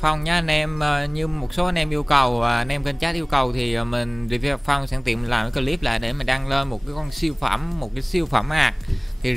phong nhá anh em ờ, như một số anh em yêu cầu và anh em kênh chat yêu cầu thì ờ, mình review phong sẵn tiện làm cái clip lại để mình đăng lên một cái con siêu phẩm một cái siêu phẩm ạc thì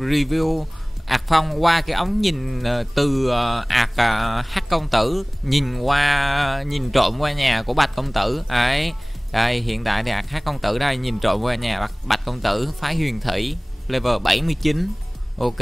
review, ạc phong qua cái ống nhìn từ ạc hát hắc công tử nhìn qua nhìn trộm qua nhà của bạch công tử. Ấy đây hiện tại thì ạc hắc công tử đây nhìn trộm qua nhà bạch, bạch công tử phái huyền thủy level 79 ok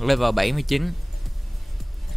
level 79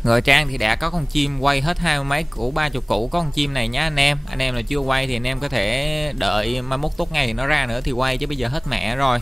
Ngồi trang thì đã có con chim quay hết hai mấy củ ba chục củ. Có con chim này nhá, anh em. Anh em là chưa quay thì anh em có thể đợi mai mốt tốt ngày thì nó ra nữa thì quay chứ bây giờ hết mẹ rồi.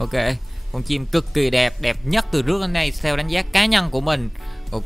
Ok, con chim cực kỳ đẹp đẹp nhất từ trước đến nay theo đánh giá cá nhân của mình,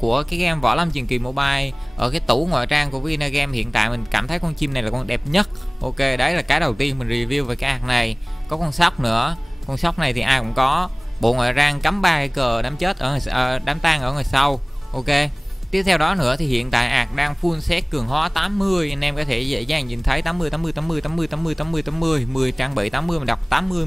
của cái game võ lâm truyền kỳ mobile. Ở cái tủ ngoại trang của Vina Game hiện tại mình cảm thấy con chim này là con đẹp nhất. Ok, đấy là cái đầu tiên mình review về cái hạt này. Có con sóc nữa. Con sóc này thì ai cũng có. Bộ ngoại trang cắm ba cái cờ đám chết ở ờ, đám tang ở ngoài sau ok. Tiếp theo đó nữa thì hiện tại ạc đang full set cường hóa 80 anh em có thể dễ dàng nhìn thấy 80 80 80 80 80 80 80 10 trang bị 80 mình đọc 80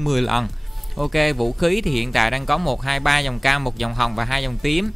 10 lần. Ok vũ khí thì hiện tại đang có 1 2 3 dòng cam một dòng hồng và hai dòng tím.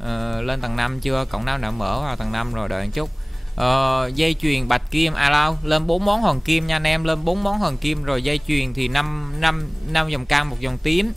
Ờ, lên tầng 5 chưa? Cộng nào đã mở vào tầng 5 rồi đợi một chút. Ờ, dây chuyền bạch kim alo lên 4 món hoàng kim nha anh em lên 4 món hoàng kim rồi dây chuyền thì 5 5 5 dòng cam một dòng tím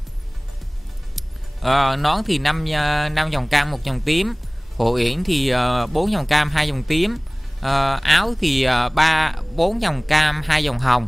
à, nón thì 5 5 ờ, dòng cam một dòng tím. Hộ yển thì ờ, bốn dòng cam hai dòng tím. À, áo thì ba bốn dòng cam hai dòng hồng.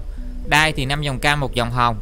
Đai thì 5 dòng cam một dòng hồng.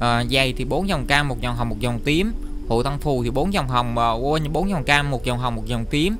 À, giày thì bốn dòng cam một dòng hồng một dòng tím. Hộ tăng phù thì bốn dòng hồng quên bốn dòng cam một dòng hồng một dòng tím.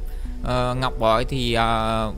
À, ngọc bội thì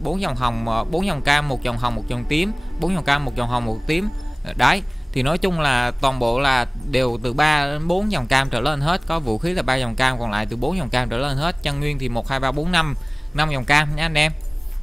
bốn dòng hồng bốn dòng cam một dòng hồng một dòng tím. Bốn dòng cam một dòng hồng một tím. Đấy thì nói chung là toàn bộ là đều từ 3 đến 4 dòng cam trở lên hết. Có vũ khí là ba dòng cam còn lại từ 4 dòng cam trở lên hết. Chân nguyên thì 1 2 3 4 5 5 dòng cam nha anh em.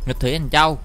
Nghịch thủy hành châu.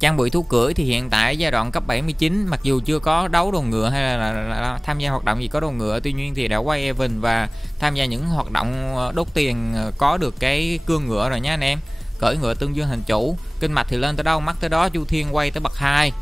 Trang bị thú cưỡi thì hiện tại giai đoạn cấp 79 mặc dù chưa có đấu đồ ngựa hay là, là, là, là tham gia hoạt động gì có đồ ngựa tuy nhiên thì đã quay event và tham gia những hoạt động ờ, đốt tiền ờ, có được cái cương ngựa rồi nha anh em. Cởi ngựa tương dương hành chủ kinh mạch thì lên tới đâu mắt tới đó chu thiên quay tới bậc 2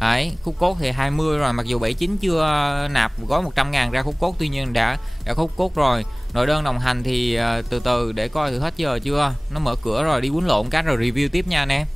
Đấy, khúc cốt thì 20 rồi mặc dù 79 chưa nạp gói 100 ngàn ra khúc cốt tuy nhiên đã đã khúc cốt rồi. Nội đơn đồng hành thì ờ, từ từ để coi thử hết giờ chưa? Nó mở cửa rồi đi quấn lộn cái rồi review tiếp nha anh em.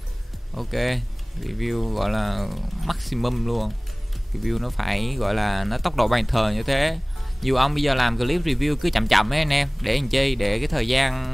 Ok review gọi là maximum luôn. Review nó phải gọi là nó tốc độ bàn thờ như thế. Nhiều ông bây giờ làm clip review cứ chậm chậm ấy anh em. Để làm chi? Để cái thời gian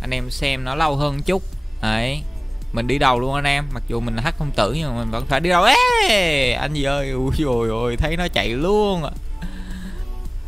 anh em xem nó lâu hơn chút. Đấy mình đi đầu luôn anh em mặc dù mình là hắc công tử nhưng mà mình vẫn phải đi đầu. Ê, anh gì ơi ui rồi ôi thấy nó chạy luôn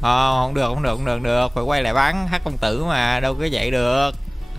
à, không được không được không được được. Phải quay lại bắn hắc công tử mà đâu có vậy được.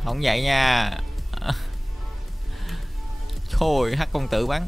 Không vậy nha. Thôi hắc công tử bắn.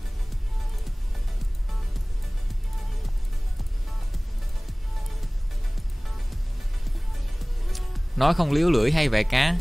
Nói không liếu lưỡi hay vậy cá.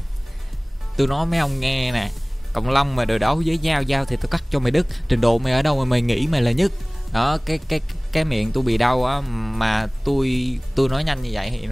Tôi nói mấy ông nghe nè cộng long mà đời đấu với dao dao thì tôi cắt cho mày đứt. Trình độ mày ở đâu mà mày nghĩ mày là nhất? Đó, cái cái cái miệng tôi bị đau á, mà tôi tôi nói nhanh như vậy thì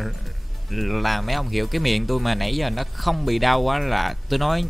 là mấy ông hiểu. Cái miệng tôi mà nãy giờ nó không bị đau quá là tôi nói,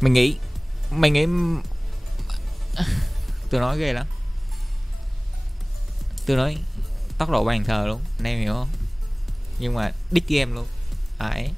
mày nghĩ mày nghĩ tôi nói ghê lắm. Tôi nói tốc độ bàn thờ luôn, anh em hiểu không? Nhưng mà đít game luôn. À, ấy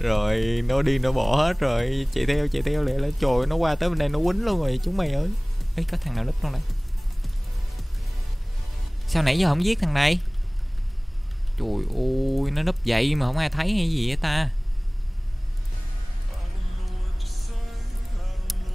rồi, nó đi nó bỏ hết rồi. Chạy theo chạy theo lại là trời nó qua tới bên đây nó quýnh luôn rồi, chúng mày ơi. Ấy có thằng nào núp trong đây? Sao nãy giờ không giết thằng này? Trời ơi, nó núp vậy mà không ai thấy hay gì vậy ta?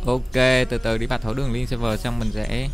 Ok, từ từ đi bạch thổ đường liên server xong mình sẽ,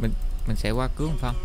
mình mình sẽ qua cứu phong.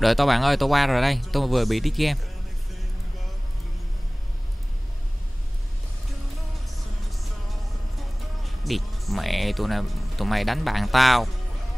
Đợi tôi bạn ơi tôi qua rồi đây. Tôi vừa bị đít game. Đi. Mẹ tụi này tụi mày đánh bạn tao.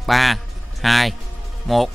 Ba, hai, một.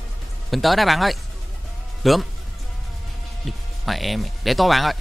Mình tới đó bạn ơi. Lượm đi, mẹ mày để tôi bạn ơi.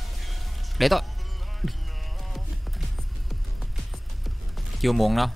Để tôi. Chưa muộn đâu.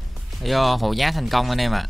Do hộ giá thành công anh em ạ. À.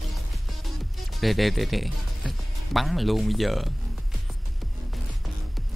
để để để. Để bắn mày luôn bây giờ.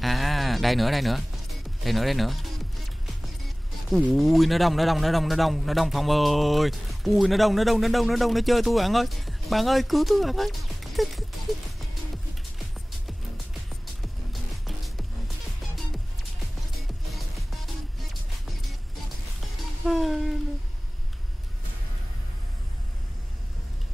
À đây nữa đây nữa. Đây nữa đây nữa ui nó đông nó đông nó đông nó đông nó đông phòng ơi. Ui nó đông nó đông nó đông nó đông nó chơi tôi bạn ơi. Bạn ơi cứu tôi bạn ơi.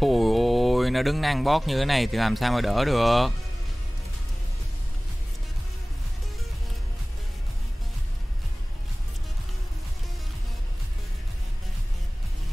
Trời ơi, nó đứng ăn bót như thế này thì làm sao mà đỡ được?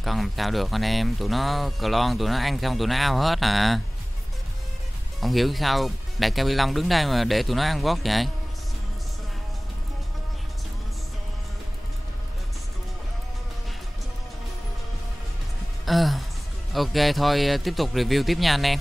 Còn làm sao được anh em, Tụi nó cờ lon tụi nó ăn xong tụi nó ao hết à. Không hiểu sao Đại ca Bi Long đứng đây mà để tụi nó ăn bót vậy? Ok thôi ờ, tiếp tục review tiếp nha anh em.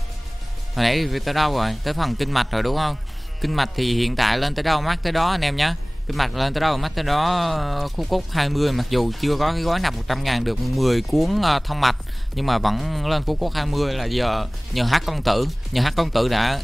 Hồi nãy review tới đâu rồi? Tới phần kinh mạch rồi đúng không? Kinh mạch thì hiện tại lên tới đâu mắc tới đó anh em nhé Kinh mạch lên tới đâu mắc tới đó ờ, khu cốt 20 Mặc dù chưa có cái gói nạp 100 ngàn được 10 cuốn ờ, thông mạch Nhưng mà vẫn lên khu cốt 20 là giờ nhờ hát công tử. Nhờ hát công tử đã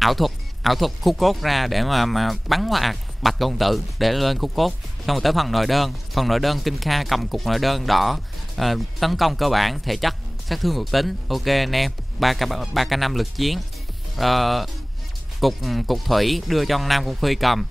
ảo thuật ảo thuật khu cốt ra để mà mà bắn qua à, bạch công tử để lên khu cốt. Xong rồi tới phần nội đơn. Phần nội đơn kinh kha cầm cục nội đơn đỏ uh, tấn công cơ bản thể chất sát thương thuộc tính. Ok anh em 3 k 3 k 5 lực chiến. Uh, cục cục thủy đưa cho nam cung phi cầm.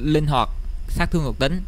Linh hoạt sát thương thuộc tính.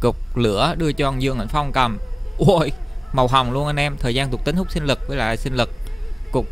Cục lửa đưa cho dương hạnh phong cầm. Ôi màu hồng luôn anh em thời gian thuộc tính hút sinh lực với lại sinh lực. Cục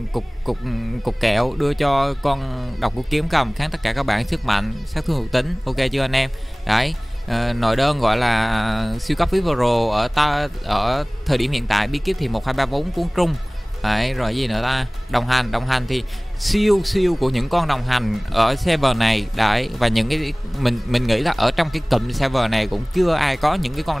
cục cục cục kẹo đưa cho con độc của kiếm cầm. Kháng tất cả các bạn sức mạnh sát thương thuộc tính. Ok chưa anh em? Đấy uh, nội đơn gọi là siêu cấp Vivero ở ta ở thời điểm hiện tại. Bí kíp thì một hai ba bốn cuốn trung. Đấy, rồi gì nữa ta? Đồng hành đồng hành thì siêu siêu của những con đồng hành ở server này. Đấy và những cái mình mình nghĩ là ở trong cái cụm server này cũng chưa ai có những cái con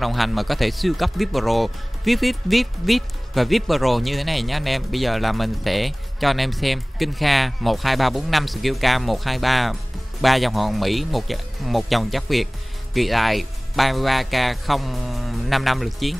đồng hành mà có thể siêu cấp vip pro. Vip vip vip vip và vip pro như thế này nhá anh em. Bây giờ là mình sẽ cho anh em xem kinh kha một hai ba bốn năm skill cam một hai ba ba dòng hòn mỹ một một dòng chắc việt kỳ tài 33k 055 lượt chiến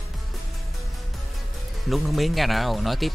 nuốt nước miếng ra nào nói tiếp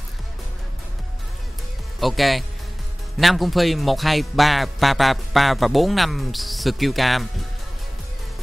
ok Nam Cung Phi 1 2 3 3 3 3 và 4 5 skill cam.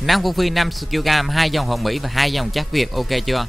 Nam Cung Phi 5 skill cam, hai dòng Hồng Mỹ và hai dòng chắc Việt ok chưa?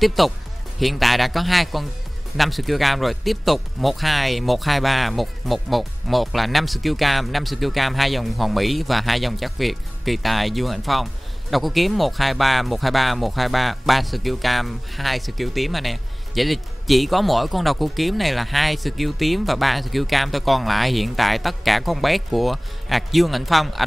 Tiếp tục, hiện tại đã có hai con 5 skill cam rồi. Tiếp tục 1 2 1 2 3 1 1 1 1 là 5 skill cam, 5 skill cam, hai dòng Hoàng Mỹ và hai dòng chắc Việt. Kỳ tài Dương hạnh Phong. Đầu có kiếm 123 123 123 3 skill cam, 2 skill tím anh em vậy là chỉ có mỗi con đầu cua kiếm này là hai skill tím và ba skill cam thôi. Còn lại hiện tại tất cả con bé của ạc dương ảnh phong ở à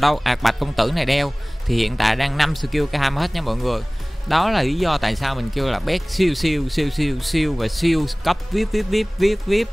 đâu ạc bạch công tử này đeo thì hiện tại đang 5 skill cam hết nha mọi người. Đó là lý do tại sao mình kêu là bét siêu siêu siêu siêu siêu và siêu cấp vip vip vip vip vip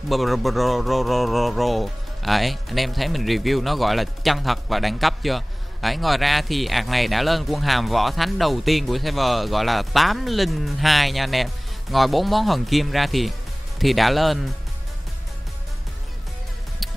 đấy anh em thấy mình review nó gọi là chân thật và đẳng cấp chưa? Đấy, ngoài ra thì ạc này đã lên quân hàm võ thánh đầu tiên của server gọi là 802 nha anh em. Ngoài bốn món hoàng kim ra thì thì đã lên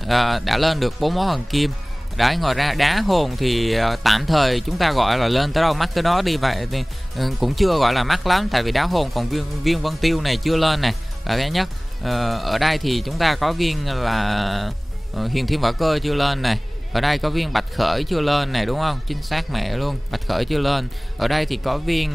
à, đã lên được bốn món hoàng kim. Đấy ngoài ra đá hồn thì uh, tạm thời chúng ta gọi là lên tới đâu mắc tới đó đi vậy thì uh, cũng chưa gọi là mắc lắm tại vì đá hồn còn viên viên vân tiêu này chưa lên này là thứ nhất uh, ở đây thì chúng ta có viên là uh, hiền thiên võ cơ chưa lên này ở đây có viên bạch khởi chưa lên này đúng không? Chính xác mẹ luôn bạch khởi chưa lên. Ở đây thì có viên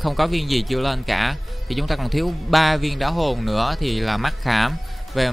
không có viên gì chưa lên cả. Thì chúng ta còn thiếu ba viên đá hồn nữa thì là mắc khảm. Về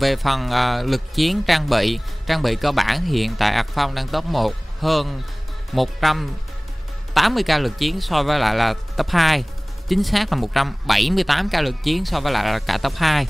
về phần uh, lực chiến trang bị trang bị cơ bản hiện tại Ạc Phong đang top 1 hơn 180k lực chiến so với lại là top 2 chính xác là 178k lực chiến so với lại là cả top 2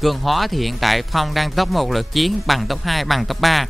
cường hóa thì hiện tại Phong đang top 1 lực chiến bằng top 2 bằng top 3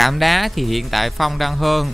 Cảm đá thì hiện tại Phong đang hơn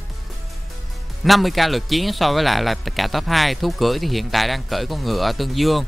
50k lượt chiến so với lại là cả top 2 thú cưỡi thì hiện tại đang cởi con ngựa tương dương.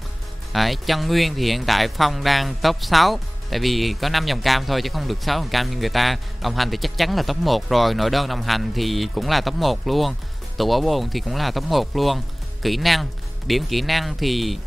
Đấy, chân nguyên thì hiện tại Phong đang top 6 tại vì có 5 dòng cam thôi chứ không được 6 dòng cam như người ta. Đồng hành thì chắc chắn là top 1 rồi. Nội đơn đồng hành thì cũng là top 1 luôn. Tủ ở bồn thì cũng là top 1 luôn. Kỹ năng điểm kỹ năng thì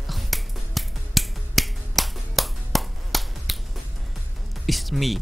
it's me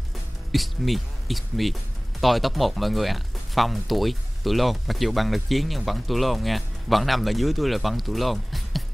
it's me it's me tôi top 1 mọi người ạ. À. phong tuổi tuổi lôn mặc dù bằng được chiến nhưng vẫn tuổi lôn nha. Vẫn nằm ở dưới tôi là vẫn tuổi lôn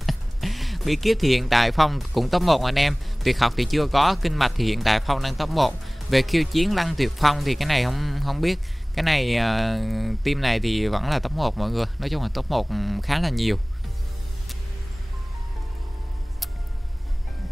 bí kíp thì hiện tại phong cũng top 1 anh em. Tuyệt học thì chưa có kinh mạch thì hiện tại phong đang top 1 về khiêu chiến lăng tuyệt phong thì cái này không không biết. Cái này uh, team này thì vẫn là top 1 mọi người. Nói chung là top 1 khá là nhiều.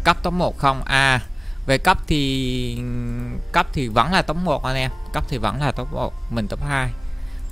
Cấp top 1 không? À về cấp thì cấp thì vẫn là top 1 anh em. Cấp thì vẫn là top 1 mình top 2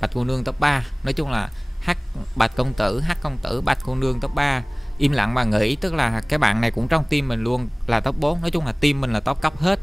bạch cô nương top 3 nói chung là hát bạch công tử, hát công tử, bạch cô nương top 3 im lặng mà nghĩ, tức là cái bạn này cũng trong team mình luôn là top 4 nói chung là team mình là top cấp hết.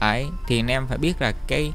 Ấy thì anh em phải biết là cái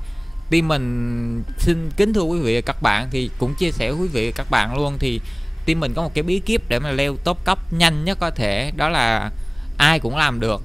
team mình, xin kính thưa quý vị và các bạn, thì cũng chia sẻ với quý vị và các bạn luôn, thì team mình có một cái bí kíp để mà leo top cấp nhanh nhất có thể, đó là ai cũng làm được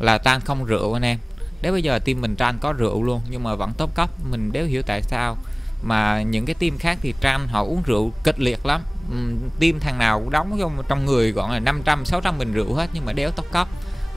là tan không rượu anh em. Đến bây giờ team mình tran có rượu luôn nhưng mà vẫn top cấp mình đéo hiểu tại sao. Mà những cái team khác thì tran họ uống rượu kịch liệt lắm. Uhm, team thằng nào cũng đóng trong trong người gọi là 500 600 bình rượu hết nhưng mà đéo top cấp.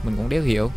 Mình cũng đéo hiểu.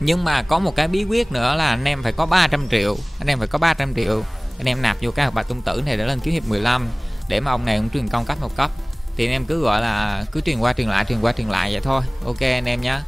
Nhưng mà có một cái bí quyết nữa là anh em phải có 300 triệu. Anh em phải có 300 triệu. Anh em nạp vô cái học bạch tung tử này để lên kiếm hiệp 15 để mà ông này cũng truyền công cấp một cấp. Thì anh em cứ gọi là cứ truyền qua truyền lại truyền qua truyền lại vậy thôi. Ok anh em nhé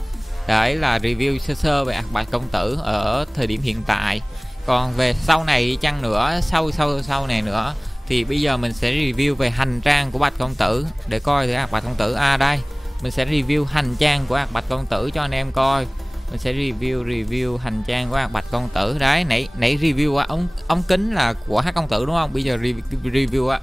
đấy là review sơ sơ về bạch công tử ở thời điểm hiện tại. Còn về sau này chăng nữa sau sau sau này nữa thì bây giờ mình sẽ review về hành trang của bạch công tử. Để coi thử bạch công tử a à, đây mình sẽ review hành trang của bạch công tử cho anh em coi. Mình sẽ review review hành trang của bạch công tử. Đấy nãy nãy review á ống ống kính là của hát công tử đúng không? Bây giờ review, review á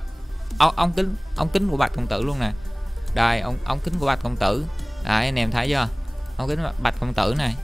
ống, ống kính ống kính của bạch công tử luôn nè. Đây ống ống kính của bạch công tử. Đấy anh em thấy chưa? Ống kính bạch công tử này.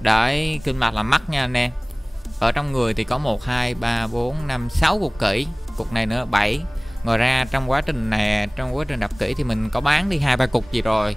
Đấy kinh mạch là mắt nha anh em. Ở trong người thì có 1 2 3 4 5 6 cục kỹ. Cục này nữa 7 ngoài ra trong quá trình này trong quá trình đập kỹ thì mình có bán đi hai ba cục gì rồi.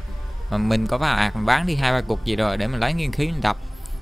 Mà mình có vào à, ạc bán đi hai ba cục gì rồi để mình lấy nghiên khí mình đập.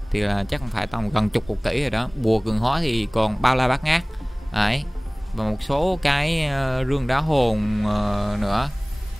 Thì là chắc không phải tầm gần chục cục kỹ rồi đó. Bùa cường hóa thì còn bao la bát ngát. Đấy. Và một số cái uh, rương đá hồn uh, nữa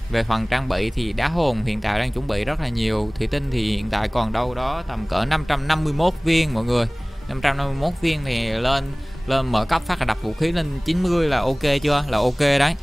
về phần trang bị thì đá hồn hiện tại đang chuẩn bị rất là nhiều. Thủy tinh thì hiện tại còn đâu đó tầm cỡ 551 viên mọi người. 551 viên thì lên lên mở cấp phát là đập vũ khí lên 90 là ok chưa? Là ok đấy.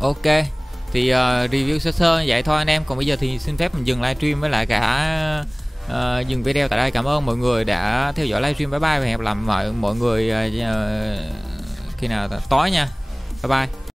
Ok. Thì uh, review sơ sơ vậy thôi anh em. Còn bây giờ thì xin phép mình dừng livestream với lại cả uh, dừng video tại đây. Cảm ơn mọi người đã theo dõi livestream. Bye bye và hẹn gặp lại mọi mọi người uh, khi nào tối nha. Bye bye.